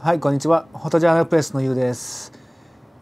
はいこんにちは。フォトジャーナルプレスのゆうです。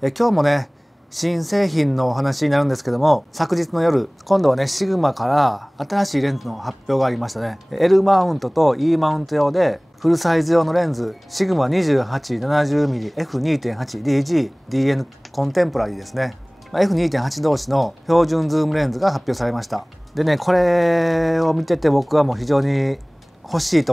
え今日もね新製品のお話になるんですけども昨日の夜今度はねシグマから新しいレンズの発表がありましたね。L マウントと E マウント用でフルサイズ用のレンズシグマ 2870mmF2.8DGDN コンテンポラリーですね。F2.8 同士の標準ズームレンズが発表されました。でねこれを見てて僕はもう非常に欲しいと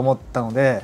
思ったので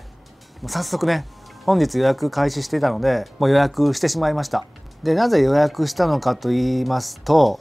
早速ね本日予約開始していたのでもう予約してしまいました。でなぜ予約したのかと言いますと、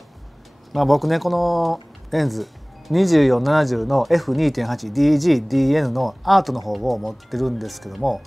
まあ、僕ねこのレンズ2470の F2.8DGDN のアートの方を持ってるんですけども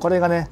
これがね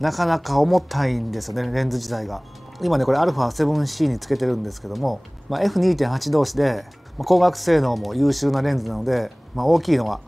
なかなか重たいんですよねレンズ自体が。今ねこれ α7C につけてるんですけども、まあ、F2.8 同士で光学性能も優秀なレンズなので、まあ、大きいのは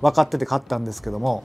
分かってて買ったんですけども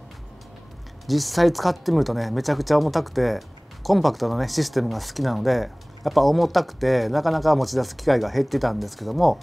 実際使ってみるとねめちゃくちゃ重たくてコンパクトなねシステムが好きなのでやっぱ重たくてなかなか持ち出す機会が減ってたんですけども、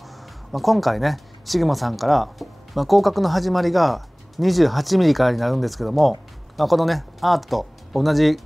まあ、今回ねシグマさんから、まあ、広角の始まりが 28mm からになるんですけども、まあ、このねアートと同じ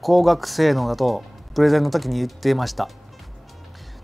光学性能だとプレゼンの時に言っていました。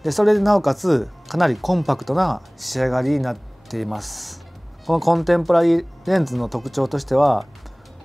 でそれでなおかつかなりコンパクトな仕上がりになっています。このコンテンポラリーレンズの特徴としては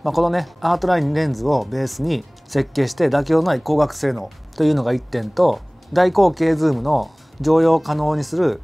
まあ、このねアートラインレンズをベースに設計して妥協のない光学性能というのが1点と大口径ズームの常用可能にする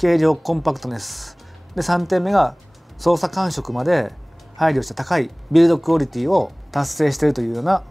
軽量コンパクトネス。で3点目が操作感触まで配慮した高いビルドクオリティを達成しているというような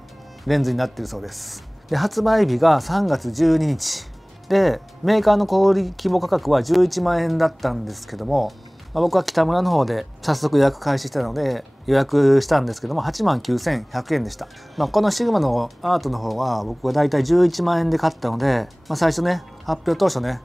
レンズになっているそうです。で発売日が3月12日。でメーカーの小売規模価格は11万円だったんですけどもまあ、僕は北村の方で早速予約開始したので予約したんですけども8万9100円でした、まあ、このシグマのアートの方は僕はだいたい11万円で買ったので、まあ、最初ね発表当初ね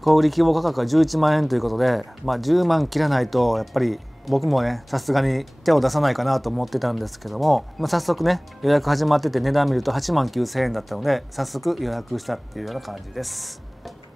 小売規模価格が11万円ということで、まあ、10万切らないとやっぱり僕もねさすがに手を出さないかなと思ってたんですけども、まあ、早速ね予約始まってて値段見ると8万9000円だったので早速予約したっていうような感じです。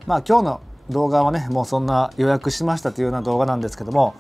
まあ今日の動画はねもうそんな予約しましたというような動画なんですけども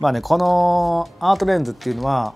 まあねこのアートレンズっていうのは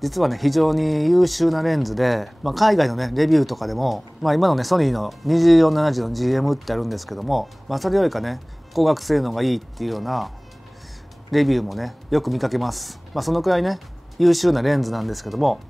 実はね非常に優秀なレンズで、まあ、海外のねレビューとかでも、まあ、今のねソニーの2470の GM ってあるんですけども、まあ、それよりかね光学性能がいいっていうようなレビューもねよく見かけます、まあ、そのくらいね優秀なレンズなんですけども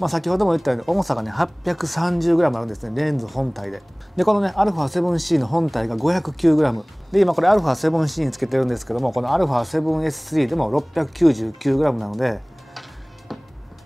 まあ、先ほども言ったように重さがね 830g あるんですねレンズ本体ででこのね α7C の本体が 509g で今これ α7C につけてるんですけどもこの α7S3 でも 699g なので、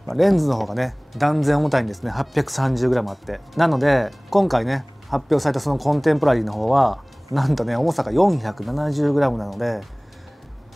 まあ、レンズの方がね断然重たいんですね 830g あってなので今回ね発表されたそのコンテンポラリーの方はなんとね重さが 470g なので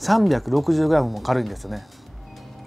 360g も軽いんですよね、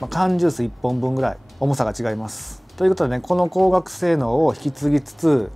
まあ、缶ジュース1本分ぐらい重さが違います。ということでねこの光学性能を引き継ぎつつ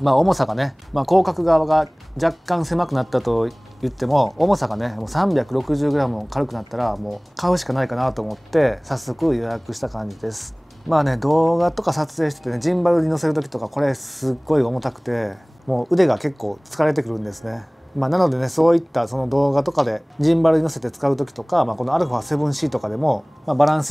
まあ重さがね、まあ、広角側が若干狭くなったと言っても重さがねもう 360g も軽くなったらもう買うしかないかなと思って早速予約した感じです。まあね動画とか撮影しててねジンバルに乗せる時とかこれすっごい重たくてもう腕が結構疲れてくるんですね。まあ、なのでねそういったその動画とかでジンバルに乗せて使う時とか、まあ、この α7C とかでも、まあ、バランス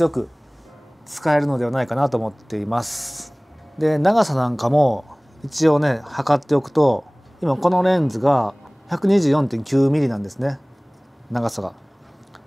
よく使えるのではないかなと思っています。で長さなんかも一応ね測っておくと今このレンズが 124.9mm なんですね。長さが。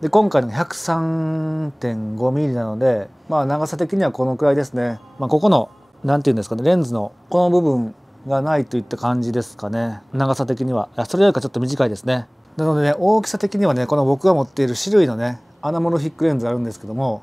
で今回の 103.5mm なのでまあ長さ的にはこのくらいですね、まあ、ここの何て言うんですかねレンズのこの部分がないといった感じですかね。長さ的には。それよりかちょっと短いですね。なのでね大きさ的にはねこの僕が持っている種類のねアナモルフィックレンズがあるんですけども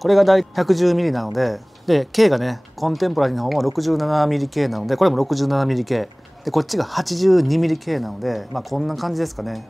これが大体 110mm なのでで K がねコンテンポラリーの方も 67mmK なのでこれも 67mmK でこっちが 82mmK なのでまあこんな感じですかね。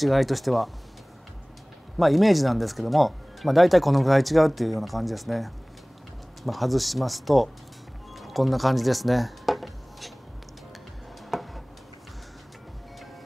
違いとしては。まあイメージなんですけども、まあ、大体このぐらい違うっていうような感じですね、まあ、外しますとこんな感じですね。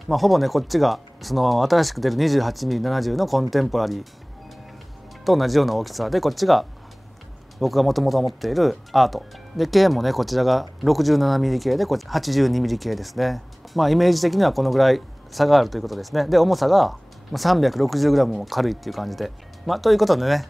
まあほぼねこっちがその新しく出る 28mm70 のコンテンポラリーと同じような大きさでこっちが僕がもともと持っているアート。で径もねこちらが 67mm 系でこっち 82mm 系ですね。まあイメージ的にはこのぐらい差があるということですね。で重さが 360g も軽いっていう感じで。まあということでね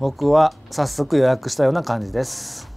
僕は早速予約したような感じです。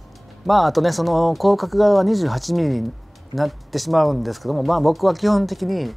まああとねその広角側は 28mm になってしまうんですけどもまあ僕は基本的に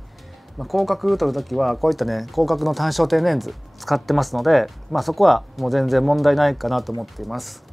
広角撮る時はこういったね広角の単焦点レンズ使ってますのでまあそこはもう全然問題ないかなと思っています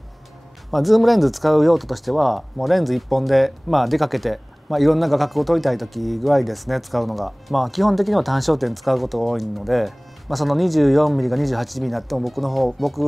まあ、ズームレンズ使う用途としてはもうレンズ1本でまあ出かけてまあ、いろんな画角を撮りたい時ぐらいですね使うのが、まあ、基本的には単焦点使うことが多いので、まあ、その 24mm が 28mm になっても僕の方僕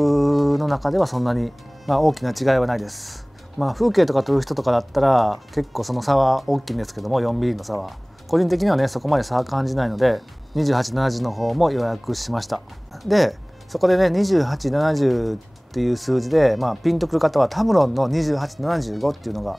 の中ではそんなに、まあ、大きな違いはないです。まあ、風景とか撮る人とかだったら結構その差は大きいんですけども 4mm の差は。個人的にはねそこまで差は感じないので2870の方も予約しました。でそこでね2870っていう数字で、まあ、ピンとくる方はタムロンの2875っていうのが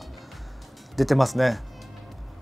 出てますね。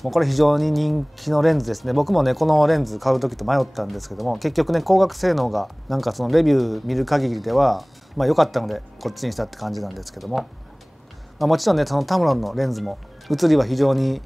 もうこれ非常に人気のレンズですね。僕もねこのレンズ買う時と迷ったんですけども結局ね光学性能がなんかそのレビュー見る限りではまあ良かったのでこっちにしたって感じなんですけども、まあ、もちろんねそのタムロンのレンズも写りは非常に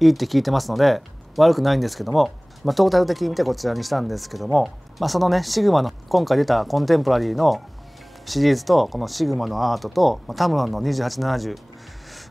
いいって聞いてますので悪くないんですけども、まあ、トータル的に見てこちらにしたんですけども、まあ、そのねシグマの今回出たコンテンポラリーのシリーズとこのシグマのアートとタムロンの2870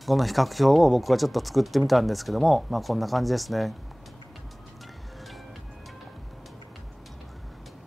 この比較表を僕はちょっと作ってみたんですけども、まあ、こんな感じですね。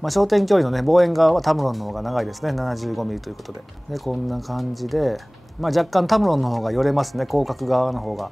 まあ、焦点距離のね望遠側はタムロンの方が長いですね 75mm ということででこんな感じで、まあ、若干タムロンの方が寄れますね広角側の方が。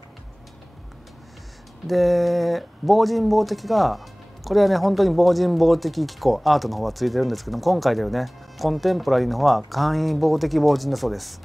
で防塵防滴がこれはね本当に防塵防滴機構アートの方がついてるんですけど今回ではねコンテンポラリーの方は簡易防滴防塵だそうです。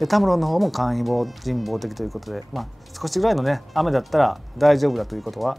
でタムロンの方も簡易防人防的ということで、まあ、少しぐらいのね雨だったら大丈夫だということは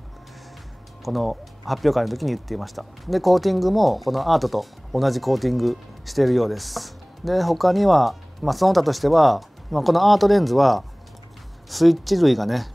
この発表会の時に言っていましたでコーティングもこのアートと同じコーティングしているようですで他には、まあ、その他としては、まあ、このアートレンズはスイッチ類がね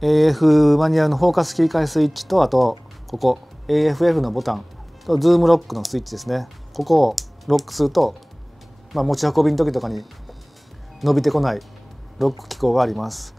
AF マニュアルのフォーカス切り替えスイッチとあとここ AFF のボタンとズームロックのスイッチですね。ここをロックすると、まあ、持ち運びの時とかに伸びてこないロック機構があります。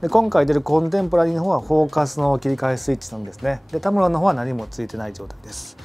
で今回出るコンテンポラリーの方はフォーカスの切り替えスイッチなんですね。でタムロンの方は何もついてない状態です。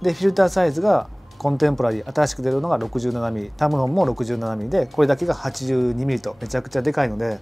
でフィルターサイズがコンテンポラリー新しく出るのが 67mm タムロンも 67mm でこれだけが 82mm とめちゃくちゃでかいので、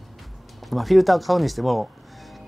まあ、フィルター買うにしても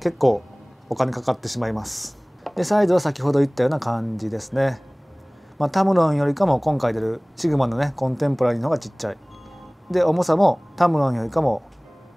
結構お金かかってしまいます。でサイズは先ほど言ったような感じですね、まあ、タムロンよりかも今回出るシグマのねコンテンポラリーの方がちっちゃい。で重さもタムロンよりかも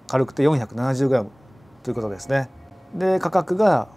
軽くて 470g ということですね。で価格が、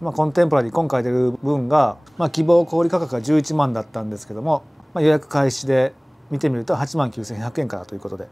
まあ、コンテンポラリー今回出る分が、まあ、希望小売価格が11万だったんですけども、まあ、予約開始で見てみると8万9100円からということで。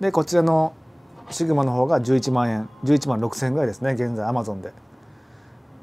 でこちらのシグマの方が11万円11万6000円ぐらいですね現在アマゾンで。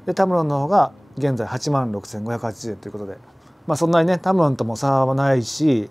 でタムロンの方が現在8万6580円ということで。まあそんなにねタムロンとも差はないし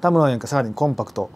タムロンよりかさらにコンパクト。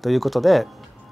ということで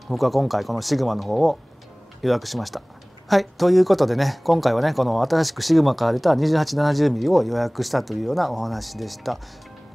僕は今回このシグマの方を予約しました。はいということでね今回はねこの新しくシグマから出た 2870mm を予約したというようなお話でした。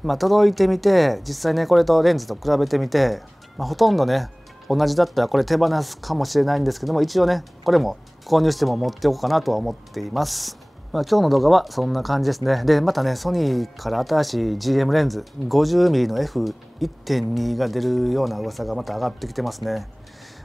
まあ、届いてみて実際ねこれとレンズと比べてみて、まあ、ほとんどね同じだったらこれ手放すかもしれないんですけども一応ねこれも購入しても持っておこうかなとは思っています。まあ、今日の動画はそんな感じですねでまたねソニーから新しい GM レンズ 50mm の F1.2 が出るような噂がまた上がってきてますね、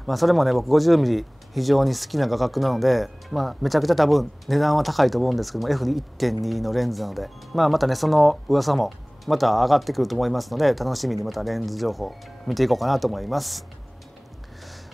まあ、それもね僕 50mm 非常に好きな画角なので、まあ、めちゃくちゃ多分値段は高いと思うんですけども F1.2 のレンズなので、まあ、またねその噂もまた上がってくると思いますので楽しみにまたレンズ情報見ていこうかなと思います。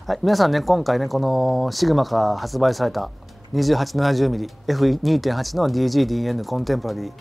はい、皆さんね今回ねこのシグマから発売された 2870mmF2.8 の DGDN コンテンポラリー、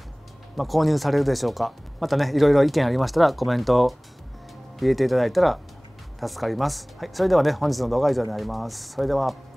まあ、購入されるでしょうかまたねいろいろ意見ありましたらコメント入れていただいたら助かります、はい、それではね本日の動画は以上になります。それでは。